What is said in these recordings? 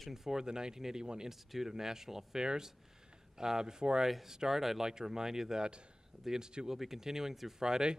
for the 1981 Institute of National Affairs. Uh, before I start, I'd like to remind you that the Institute will be continuing through Friday.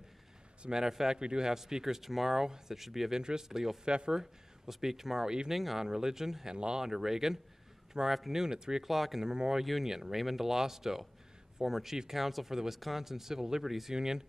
As a matter of fact, we do have speakers tomorrow that should be of interest. Leo Pfeffer will speak tomorrow evening on religion and law under Reagan. Tomorrow afternoon at 3 o'clock in the Memorial Union, Raymond DeLosto, former chief counsel for the Wisconsin Civil Liberties Union,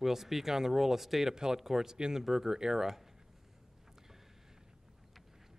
will speak on the role of state appellate courts in the Burger era.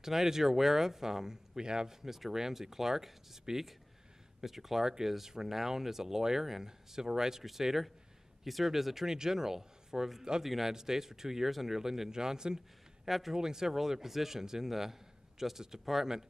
Tonight, as you're aware of, um, we have Mr. Ramsey Clark to speak. Mr. Clark is renowned as a lawyer and civil rights crusader. He served as Attorney General for, of the United States for two years under Lyndon Johnson, after holding several other positions in the Justice Department.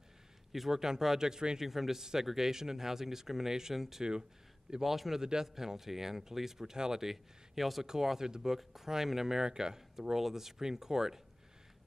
He's worked on projects ranging from desegregation and housing discrimination to the abolishment of the death penalty and police brutality. He also co authored the book Crime in America The Role of the Supreme Court.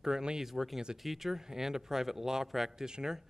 Currently, he's working as a teacher and a private law practitioner.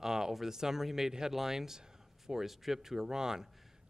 Uh, over the summer, he made headlines for his trip to Iran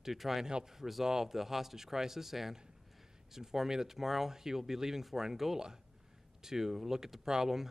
to try and help resolve the hostage crisis, and he's informed me that tomorrow he will be leaving for Angola to look at the problem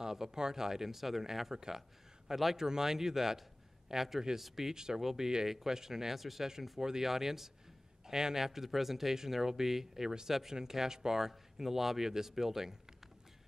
of apartheid in southern Africa. I'd like to remind you that after his speech, there will be a question and answer session for the audience, and after the presentation, there will be a reception and cash bar in the lobby of this building.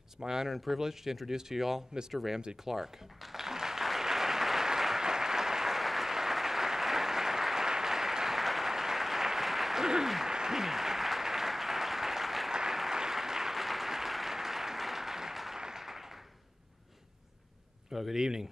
It's my honor and privilege to introduce to you all Mr. Ramsey Clark. Well, good evening.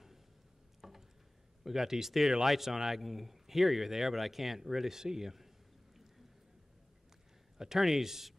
We got these theater lights on. I can hear you there, but I can't really see you. Attorneys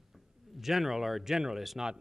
general are generalists, not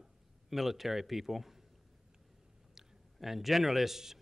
military people. And generalists,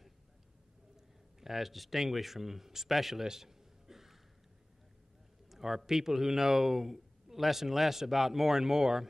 as distinguished from specialists, are people who know less and less about more and more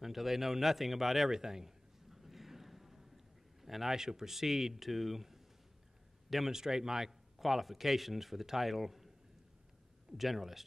until they know nothing about everything. And I shall proceed to demonstrate my qualifications for the title generalist.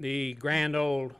The grand old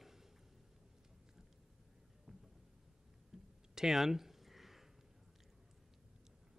10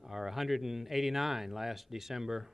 or 189 last December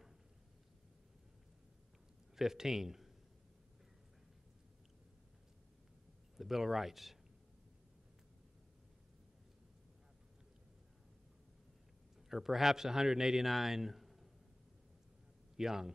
15. The Bill of Rights. Or perhaps 189 young.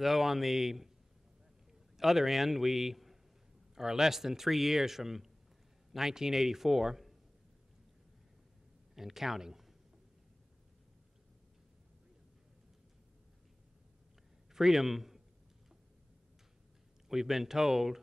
Though on the other end, we are less than three years from 1984 and counting. Freedom, we've been told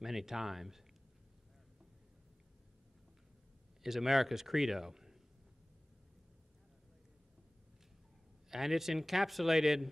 many times, is America's credo. And it's encapsulated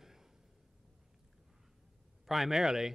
primarily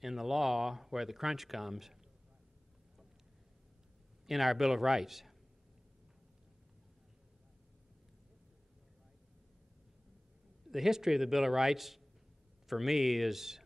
in the law where the crunch comes in our Bill of Rights. The history of the Bill of Rights for me is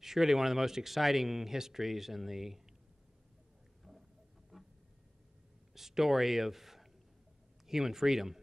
surely one of the most exciting histories in the story of human freedom.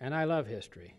And I love history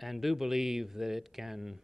and do believe that it can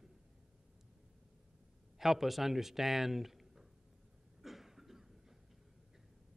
help us understand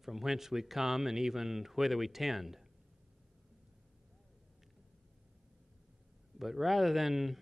from whence we come and even whither we tend. But rather than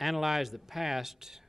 analyze the past,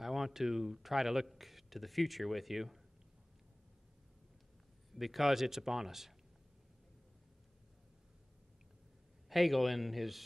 I want to try to look to the future with you because it's upon us. Hegel, in his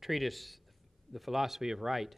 treatise, The Philosophy of Right,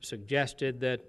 suggested that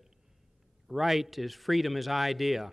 right is freedom as idea.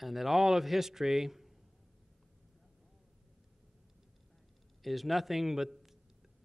And that all of history is nothing but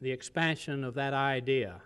the expansion of that idea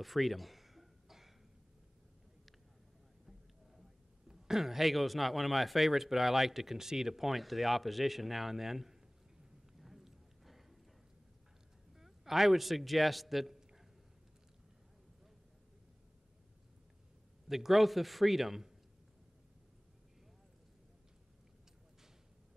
of freedom. is not one of my favorites, but I like to concede a point to the opposition now and then. I would suggest that the growth of freedom,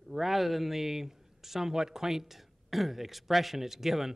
rather than the somewhat quaint expression it's given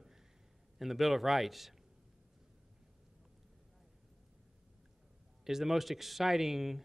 in the Bill of Rights, is the most exciting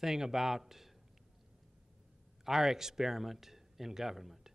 thing about our experiment in government.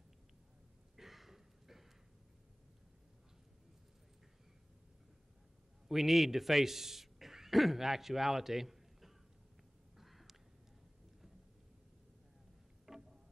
We need to face actuality.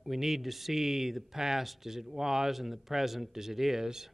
We need to see the past as it was and the present as it is.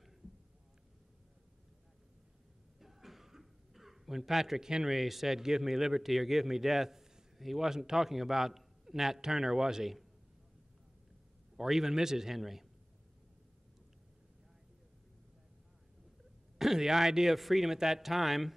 When Patrick Henry said, Give me liberty or give me death, he wasn't talking about Nat Turner, was he? Or even Mrs. Henry. the idea of freedom at that time,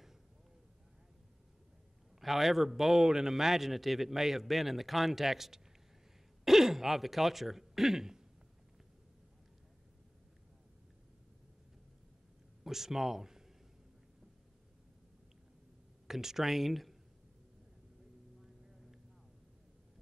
however bold and imaginative it may have been in the context of the culture, was small, constrained,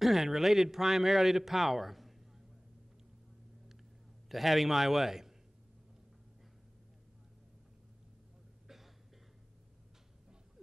and related primarily to power, to having my way.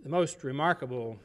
The most remarkable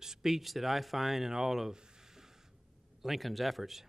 speech that I find in all of Lincoln's efforts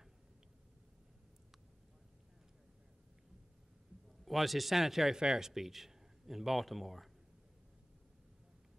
was his sanitary fair speech in Baltimore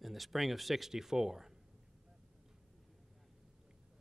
in the spring of 64.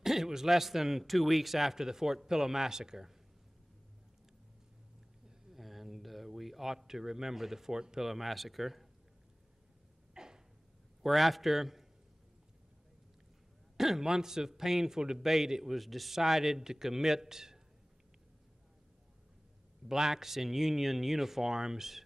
it was less than two weeks after the Fort Pillow massacre. And uh, we ought to remember the Fort Pillow massacre, where after months of painful debate, it was decided to commit blacks in Union uniforms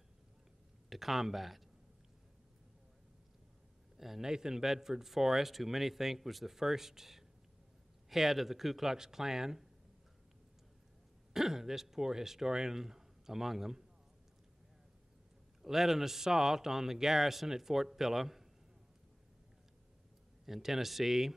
to combat. And Nathan Bedford Forrest, who many think was the first head of the Ku Klux Klan, this poor historian among them, led an assault on the garrison at Fort Pillow in Tennessee.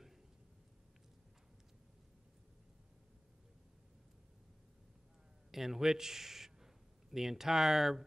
In which the entire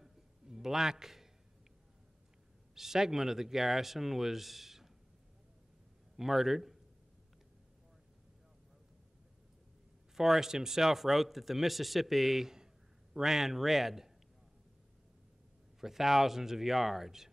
black segment of the garrison was murdered. Forrest himself wrote that the Mississippi ran red for thousands of yards.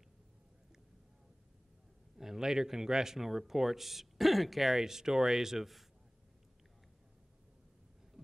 And later congressional reports carried stories of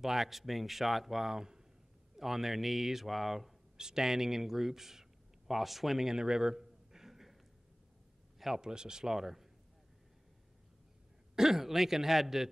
blacks being shot while on their knees, while standing in groups, while swimming in the river helpless, a slaughter. Lincoln had to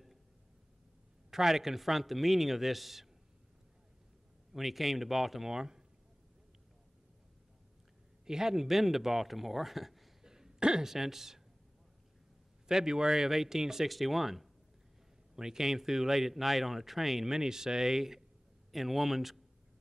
try to confront the meaning of this when he came to Baltimore. He hadn't been to Baltimore since February of 1861 when he came through late at night on a train, many say in woman's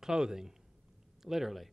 clothing, literally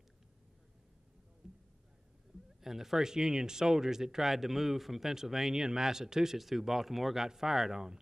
and the first Union soldiers that tried to move from Pennsylvania and Massachusetts through Baltimore got fired on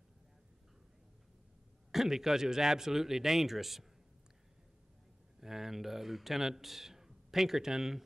because it was absolutely dangerous. And uh, Lieutenant Pinkerton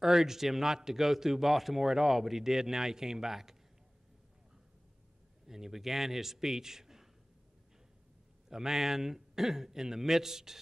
urged him not to go through Baltimore at all, but he did. Now he came back. And he began his speech. A man in the midst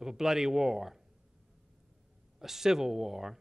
of a bloody war, a civil war,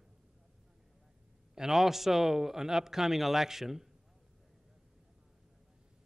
and also an upcoming election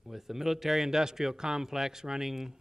with the military industrial complex running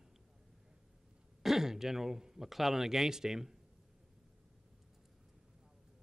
General McClellan against him,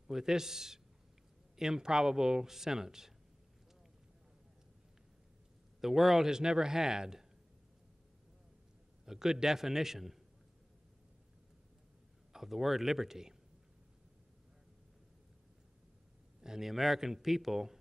with this improbable sentence The world has never had a good definition of the word liberty. And the American people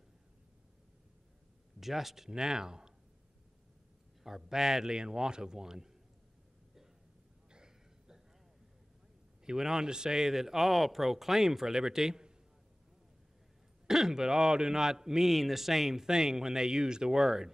just now are badly in want of one. He went on to say that all proclaim for liberty, but all do not mean the same thing when they use the word.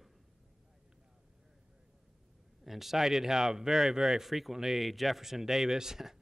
And cited how very, very frequently Jefferson Davis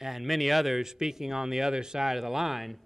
and many others speaking on the other side of the line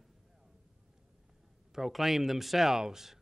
proclaim themselves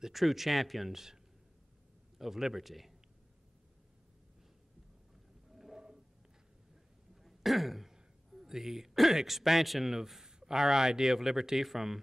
the true champions of liberty. the expansion of our idea of liberty from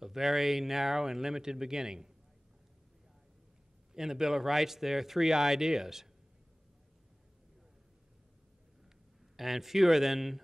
a very narrow and limited beginning. In the Bill of Rights, there are three ideas, and fewer than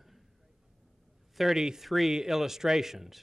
33 illustrations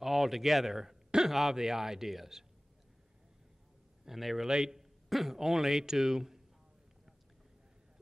altogether of the ideas. And they relate only to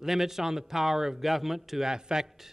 limits on the power of government to affect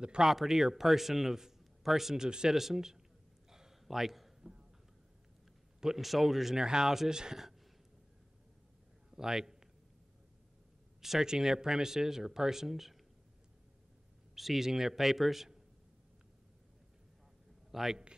the property or person of persons of citizens, like putting soldiers in their houses, like searching their premises or persons, seizing their papers, like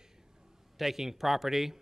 taking property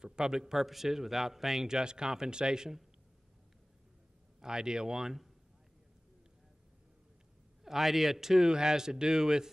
for public purposes without paying just compensation idea one. Idea two has to do with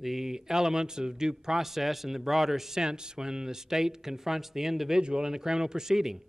the elements of due process in the broader sense when the state confronts the individual in a criminal proceeding.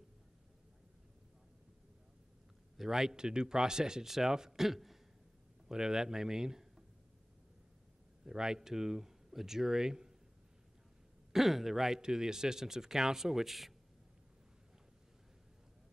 The right to due process itself, whatever that may mean, the right to a jury, the right to the assistance of counsel, which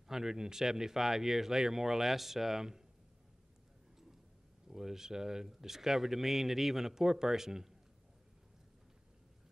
175 years later, more or less, um, was uh, discovered to mean that even a poor person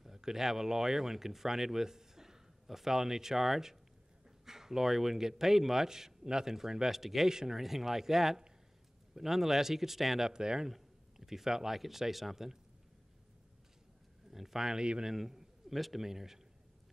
uh, could have a lawyer when confronted with a felony charge. Lawyer wouldn't get paid much, nothing for investigation or anything like that, but nonetheless, he could stand up there and, if he felt like it, say something. And finally, even in misdemeanors.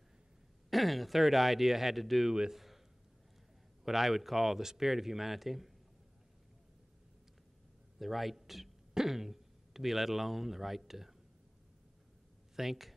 and the third idea had to do with what I would call the spirit of humanity, the right to be let alone, the right to think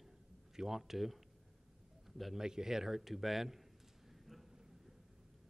if you want to, doesn't make your head hurt too bad,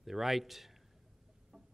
the right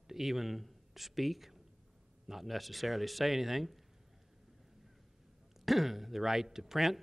to even speak, not necessarily say anything, the right to print,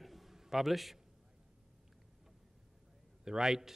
publish, the right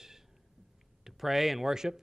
to pray and worship,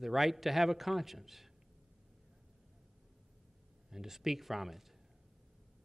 the right to have a conscience and to speak from it,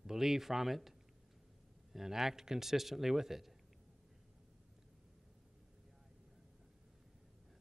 believe from it, and act consistently with it.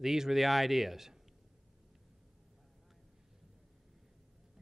These were the ideas.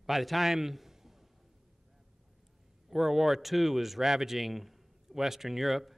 By the time World War II was ravaging Western Europe,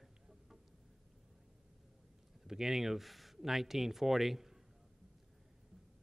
at the beginning of 1940,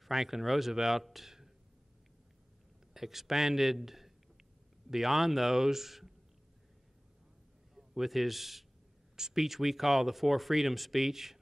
Franklin Roosevelt expanded beyond those with his speech we call the Four Freedom Speech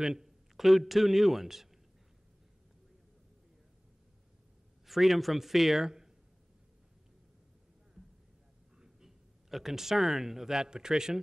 to include two new ones freedom from fear, a concern of that patrician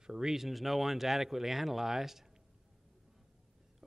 for reasons no one's adequately analyzed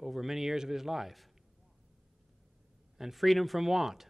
over many years of his life. And freedom from want,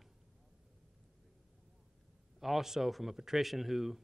also from a patrician who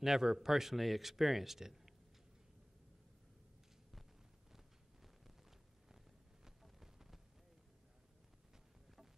never personally experienced it.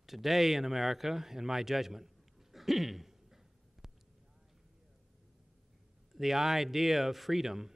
Today in America, in my judgment, the idea of freedom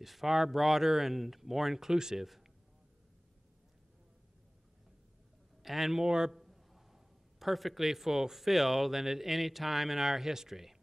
is far broader and more inclusive and more perfectly fulfilled than at any time in our history.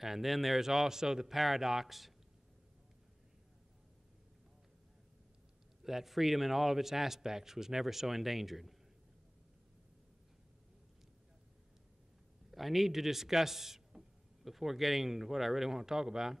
And then there's also the paradox that freedom in all of its aspects was never so endangered. I need to discuss, before getting to what I really want to talk about,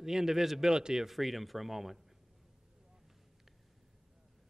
the indivisibility of freedom for a moment.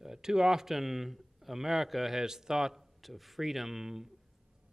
Uh, too often, America has thought of freedom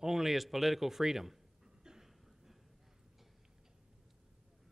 only as political freedom.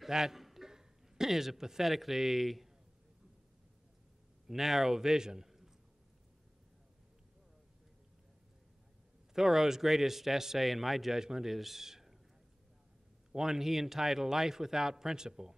That is a pathetically narrow vision. Thoreau's greatest essay, in my judgment, is one he entitled Life Without Principle.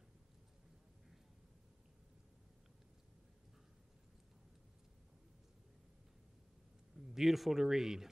Beautiful to read.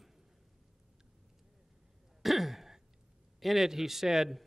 in it, he said,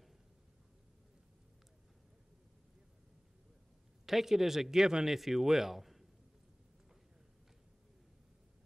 Take it as a given, if you will,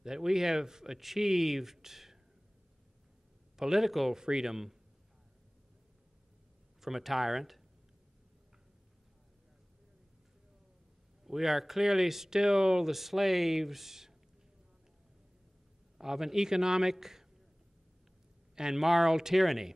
that we have achieved political freedom from a tyrant. We are clearly still the slaves of an economic and moral tyranny.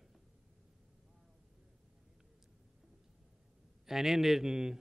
And in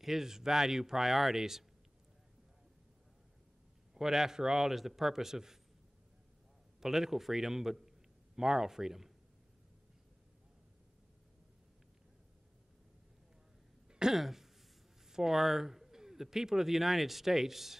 his value priorities. What, after all, is the purpose of political freedom but moral freedom? For the people of the United States,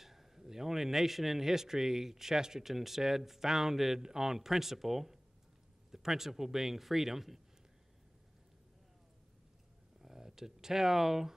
the only nation in history, Chesterton said, founded on principle, the principle being freedom, uh, to tell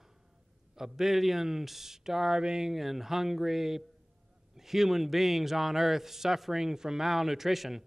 a billion starving and hungry human beings on earth suffering from malnutrition,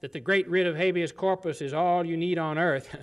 that the great writ of habeas corpus is all you need on earth,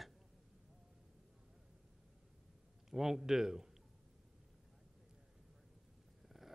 won't do.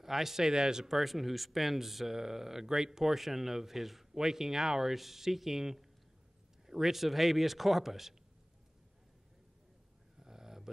I say that as a person who spends uh, a great portion of his waking hours seeking writs of habeas corpus.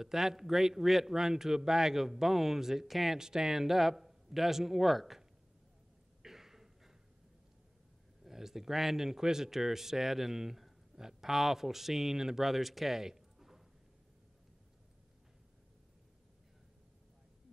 But that great writ run to a bag of bones that can't stand up doesn't work. As the Grand Inquisitor said in that powerful scene in The Brothers K.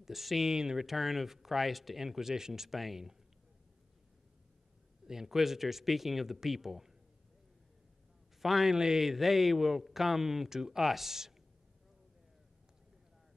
The scene, the return of Christ to Inquisition Spain. The Inquisitor speaking of the people. Finally, they will come to us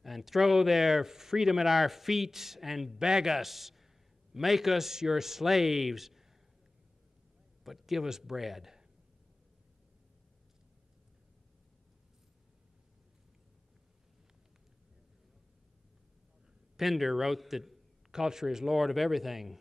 and throw their freedom at our feet and beg us, make us your slaves, but give us bread. Pindar wrote that culture is lord of everything,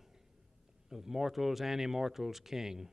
of mortals and immortals king.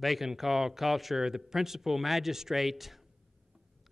Bacon called culture the principal magistrate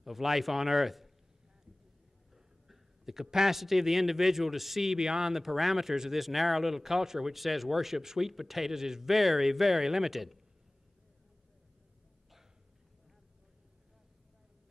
of life on earth. The capacity of the individual to see beyond the parameters of this narrow little culture which says worship sweet potatoes is very, very limited.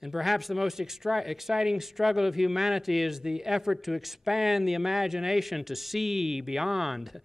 And perhaps the most extra- exciting struggle of humanity is the effort to expand the imagination to see beyond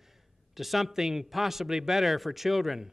to something possibly better for children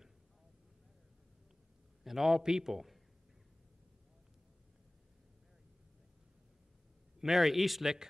and all people. Mary Eastlick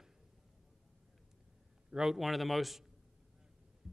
wrote one of the most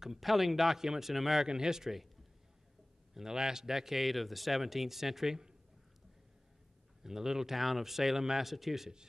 compelling documents in American history in the last decade of the 17th century in the little town of Salem, Massachusetts.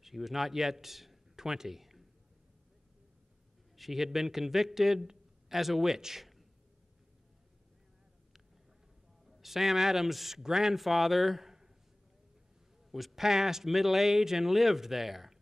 She was not yet 20. She had been convicted as a witch. Sam Adams' grandfather was past middle age and lived there.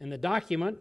And the document,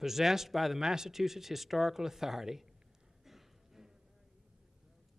possessed by the Massachusetts Historical Authority,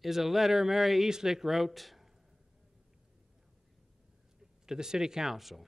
is a letter Mary Eastlick wrote to the City Council,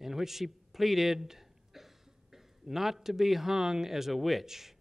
in which she pleaded not to be hung as a witch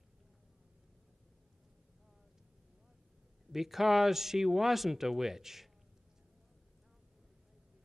because she wasn't a witch.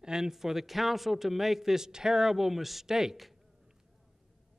And for the council to make this terrible mistake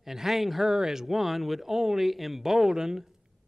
and hang her as one would only embolden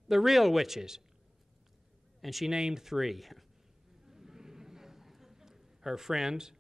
the real witches. And she named three her friends.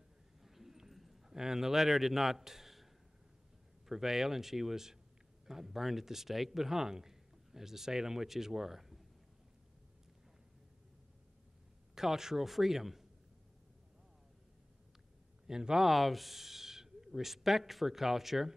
And the letter did not prevail, and she was not burned at the stake, but hung, as the Salem witches were. Cultural freedom involves respect for culture,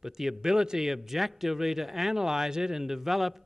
but the ability objectively to analyze it and develop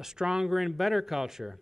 a stronger and better culture.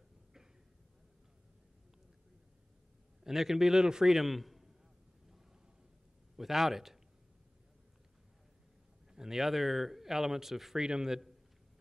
And there can be little freedom without it. And the other elements of freedom that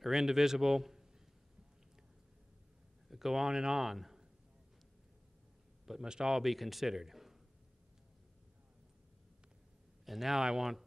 are indivisible go on and on, but must all be considered. And now I want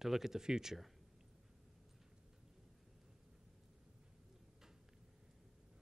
to look at the future.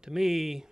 To me,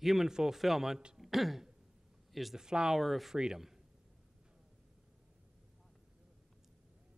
human fulfillment is the flower of freedom.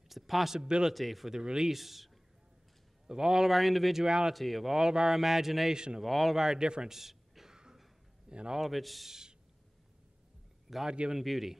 It's the possibility for the release of all of our individuality, of all of our imagination, of all of our difference, and all of its God given beauty.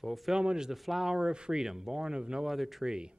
Fulfillment is the flower of freedom, born of no other tree.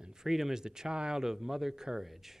And freedom is the child of Mother Courage.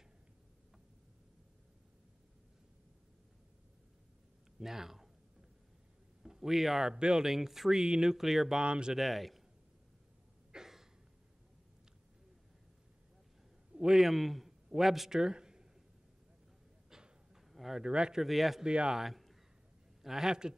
Now, we are building three nuclear bombs a day. William Webster, our director of the FBI, and I have to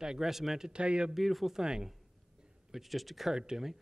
digress a minute to tell you a beautiful thing which just occurred to me.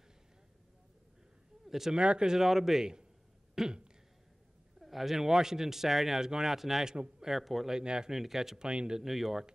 It's America as it ought to be. I was in Washington Saturday, and I was going out to National Airport late in the afternoon to catch a plane to New York.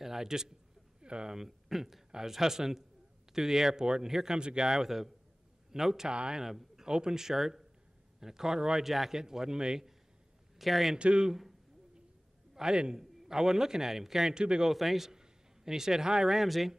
And I just, um, I was hustling through the airport, and here comes a guy with a no tie and an open shirt and a corduroy jacket, wasn't me, carrying two, I didn't I wasn't looking at him, carrying two big old things. And he said, Hi, Ramsey.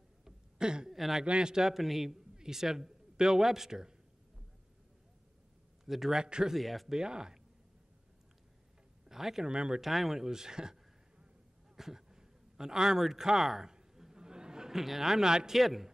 and I glanced up and he, he said, Bill Webster, the director of the FBI. I can remember a time when it was an armored car. and I'm not kidding.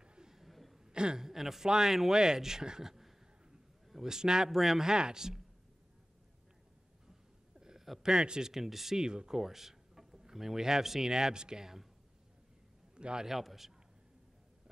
and a flying wedge with snap brim hats appearances can deceive, of course. I mean, we have seen Abscam. God help us.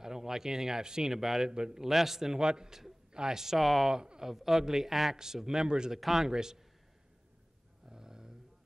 I don't like anything I've seen about it, but less than what I saw of ugly acts of members of the Congress, uh,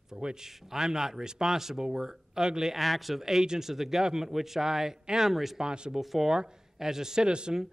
for which I'm not responsible, were ugly acts of agents of the government, which I am responsible for as a citizen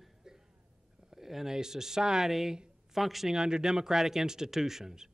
in a society functioning under democratic institutions,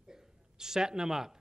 setting them up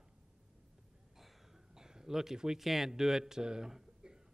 look, if we can't do it uh,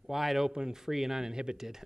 wide open, free, and uninhibited,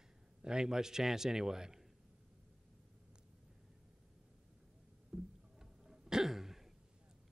there ain't much chance anyway.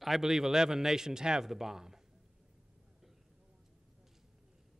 I believe 11 nations have the bomb.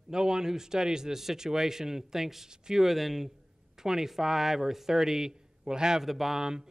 No one who studies the situation thinks fewer than 25 or 30 will have the bomb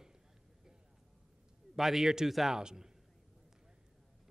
by the year 2000.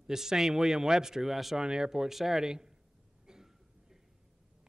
This same William Webster, who I saw in the airport Saturday,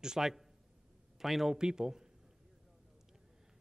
just like plain old people,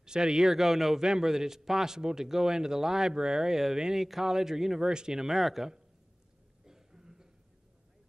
said a year ago, in November, that it's possible to go into the library of any college or university in America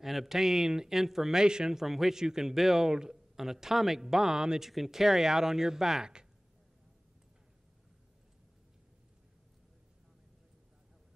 and obtain information from which you can build an atomic bomb that you can carry out on your back.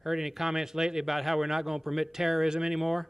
Heard any comments lately about how we're not going to permit terrorism anymore?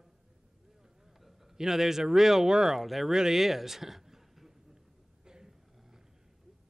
You know, there's a real world. There really is.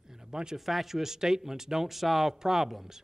and a bunch of fatuous statements don't solve problems.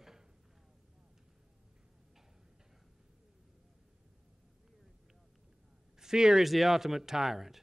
Fear is the ultimate tyrant.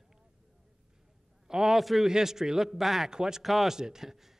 All through history, look back, what's caused it?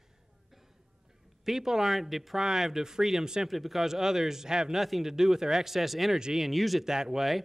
People aren't deprived of freedom simply because others have nothing to do with their excess energy and use it that way.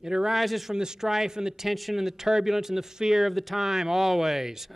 It arises from the strife and the tension and the turbulence and the fear of the time, always.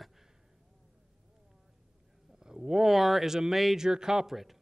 War is a major culprit.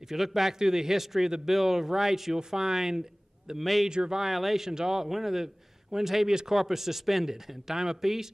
If you look back through the history of the Bill of Rights, you'll find the major violations. All when are the when's habeas corpus suspended? In time of peace?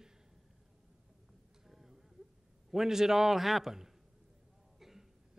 When does it all happen?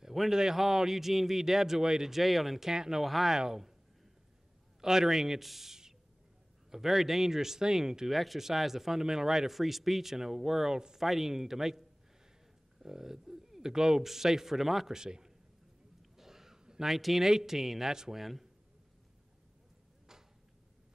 When do they haul Eugene V. Debs away to jail in Canton, Ohio, uttering it's a very dangerous thing to exercise the fundamental right of free speech in a world fighting to make uh, the globe safe for democracy? 1918, that's when.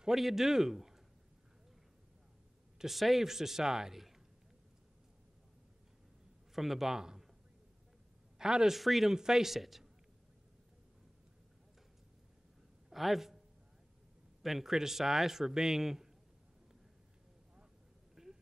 What do you do to save society? From the bomb? How does freedom face it? I've been criticized for being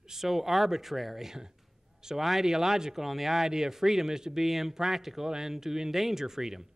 so arbitrary, so ideological on the idea of freedom as to be impractical and to endanger freedom.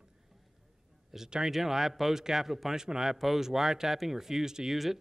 As Attorney General, I oppose capital punishment, I oppose wiretapping, refuse to use it,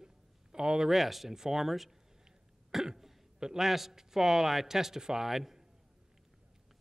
all the rest, informers. but last fall I testified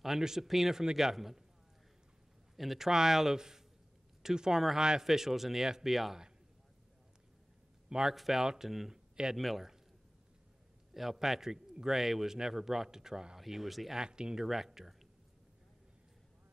under subpoena from the government in the trial of two former high officials in the FBI, Mark Felt and Ed Miller. L. Patrick Gray was never brought to trial. He was the acting director.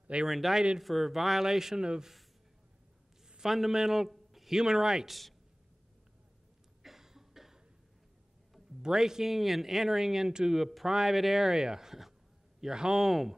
They were indicted for violation of fundamental human rights. Breaking and entering into a private area, your home,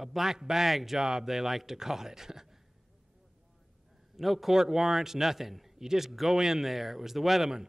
a black bag job, they like to call it. no court warrants, nothing. You just go in there. It was the Weatherman.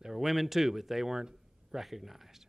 There were women too, but they weren't recognized,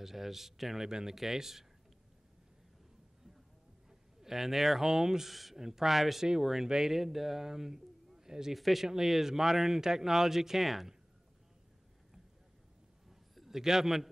as has generally been the case. And their homes and privacy were invaded um, as efficiently as modern technology can. The government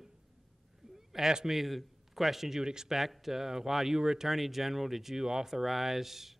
asked me questions you would expect. Uh, while you were Attorney General, did you authorize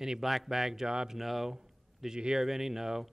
any black bag jobs? No. Did you hear of any? No.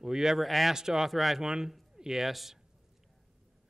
Were you ever asked to authorize one? Yes.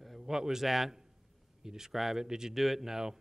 Uh, what was that? You describe it. Did you do it? No.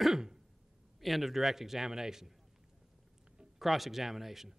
End of direct examination. Cross examination.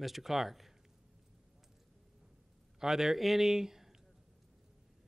Mr. Clark, are there any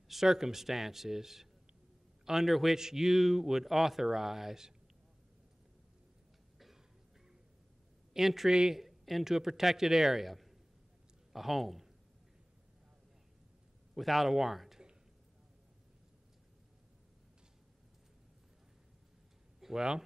circumstances under which you would authorize entry into a protected area, a home, without a warrant. Well,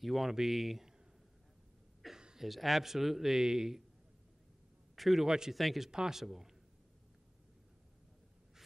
you want to be as absolutely true to what you think is possible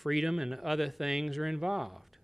freedom and other things are involved.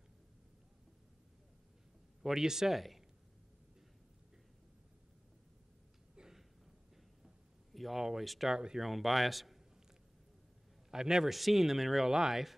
What do you say? You always start with your own bias. I've never seen them in real life.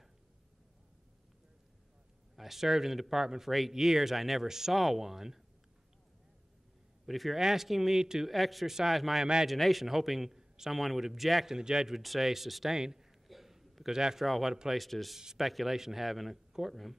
I served in the department for eight years. I never saw one. But if you're asking me to exercise my imagination, hoping someone would object and the judge would say sustained, because after all, what a place does speculation have in a courtroom?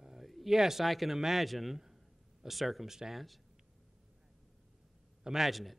Uh, yes, I can imagine a circumstance. Imagine it.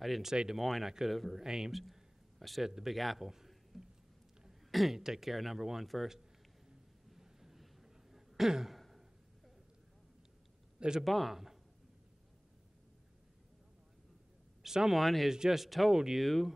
I didn't say Des Moines, I could have, or Ames. I said the Big Apple. Take care of number one first. There's a bomb. Someone has just told you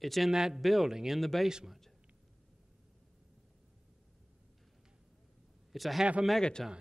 it's in that building, in the basement. It's a half a megaton.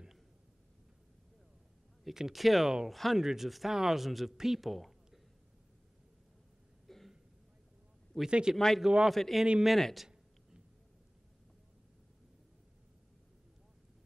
It can kill hundreds of thousands of people. We think it might go off at any minute.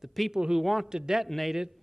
the people who want to detonate it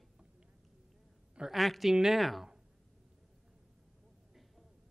are acting now.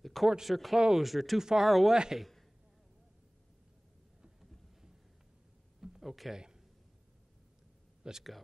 The courts are closed or too far away. Okay, let's go.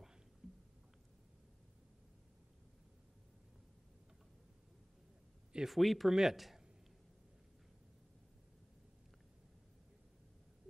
If we permit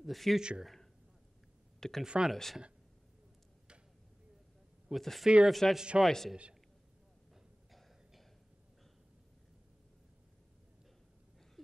the future to confront us with the fear of such choices,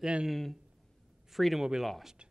then freedom will be lost.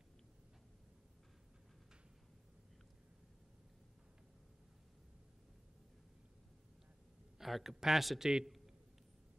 Our capacity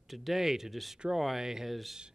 today to destroy has,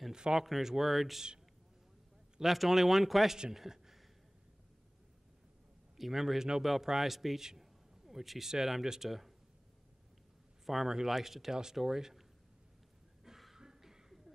in Faulkner's words, left only one question. you remember his Nobel Prize speech, which he said, I'm just a farmer who likes to tell stories?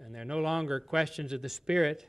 And they're no longer questions of the Spirit.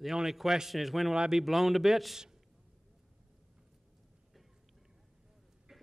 The only question is, when will I be blown to bits?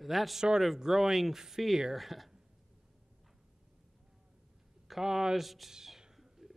That sort of growing fear caused, uh,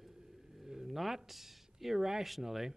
not irrationally,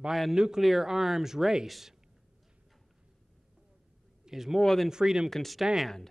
by a nuclear arms race is more than freedom can stand.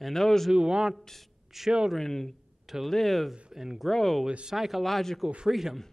And those who want children to live and grow with psychological freedom